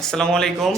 আসসালামু আলাইকুম।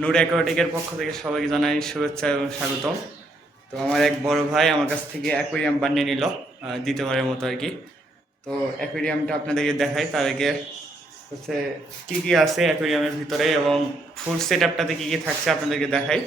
নূর অ্যাকোয়াটিকের পক্ষ থেকে সবাইকে জানাই শুভেচ্ছা এবং স্বাগতম। তো আমার এক বড় ভাই আমার কাছ থেকে অ্যাকোয়ারিয়াম বানিয়ে নিল দ্বিতীয়বারের মতো আর কি। তো অ্যাকোয়ারিয়ামটা আপনাদেরকে দেখাই তার আগে হচ্ছে কী কী আছে অ্যাকোয়ারিয়ামের ভিতরে এবং ফুল সেট আপটাতে কী কী থাকছে আপনাদেরকে দেখাই।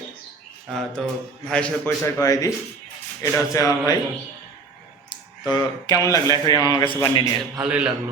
তো ভাইয়ের সাথে পরিচয় করাই দিই। এটা হচ্ছে আমার ভাই। তো কেমন লাগল অ্যাকোয়ারিয়াম আমার কাছে বানিয়ে নিয়ে? ভালোই লাগল।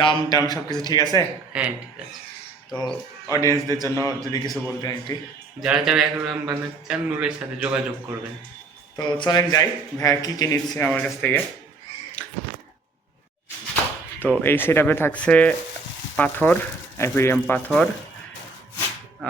দাম টাম সব কিছু ঠিক আছে? হ্যাঁ ঠিক আছে। তো অডিয়েন্সদের জন্য যদি কিছু বলতেন একটু যারা যারা অ্যাকোয়ারিয়াম বানাতে চান নূরের সাথে যোগাযোগ করবেন। তো চলেন যাই ভাইয়া কী কী নিচ্ছে আমার কাছ থেকে? তো এই সেট থাকছে পাথর অ্যাকুরিয়াম পাথর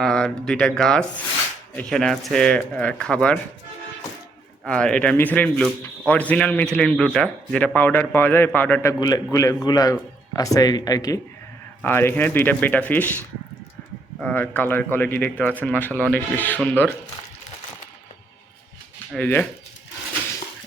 আর দুইটা গাছ এখানে আছে খাবার আর এটা মিথিলিন ব্লু অরিজিনাল মিথিলিন ব্লুটা যেটা পাউডার পাওয়া যায় পাউডারটা গুলে গুলে গুলা আছে আর কি। আর এখানে দুইটা বেটা ফিশ কালার কোয়ালিটি দেখতে পাচ্ছেন মাসাল্লাহ অনেক বেশ সুন্দর। এই যে,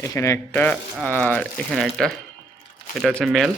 এখানে একটা, আর এখানে একটা, এটা হচ্ছে মেল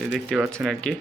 এই দেখতে পাচ্ছেন আর কি।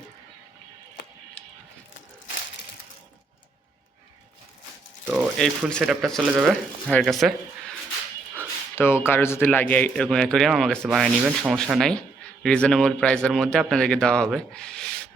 তো এই ফুল সেট আপটা চলে যাবে ভাইয়ের কাছে। তো কারও যদি লাগে এরকম অ্যাকোরিয়াম আমার কাছে বানিয়ে নেবেন, সমস্যা নাই। রিজনেবল প্রাইসের মধ্যে আপনাদেরকে দেওয়া হবে।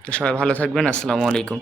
তো সবাই ভালো থাকবেন আসসালামু আলাইকুম।